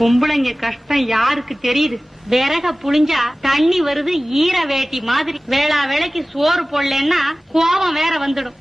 பொம்பளைங்க கஷ்டம் யாருக்கு தெரியுது? விறக புளிஞ்சா தண்ணி வருது ஈர வேட்டி மாதிரி. வேளா வேளைக்கு சோறு போடலன்னா கோபம் வேற வந்துடும்.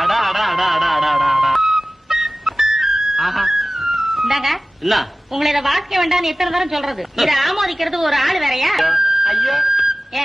அடா அடா அடா அடா அடா அடா அடா. ஆஹா. இந்தாங்க. என்ன? உங்களை இதை வாசிக்க வேண்டாம்னு எத்தனை தரம் சொல்றது? இதை ஆமோதிக்கிறது ஒரு ஆள் வேறயா? ஐயோ. ஏ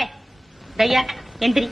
தையா எந்திரி.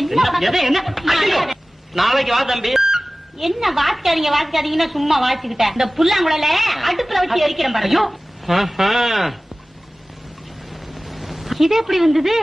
என்ன எது, என்ன? ஐயோ. நாளைக்கு வா தம்பி. என்ன வாசிக்காதீங்க வாசிக்காதீங்கன்னா சும்மா வாசிக்கிட்டேன் இந்த புல்லாங்குழல அடுப்புல வச்சு எரிக்கிறேன் பாருங்க. இது எப்படி வந்தது?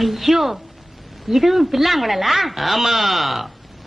ஐயோ இதுவும் பில்லாங்குழலா? ஆமா.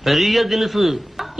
பெரிய தினுசு.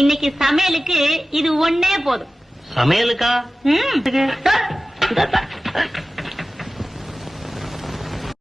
இன்னைக்கு சமையலுக்கு இது ஒண்ணே போதும். சமையலுக்கா? ம்.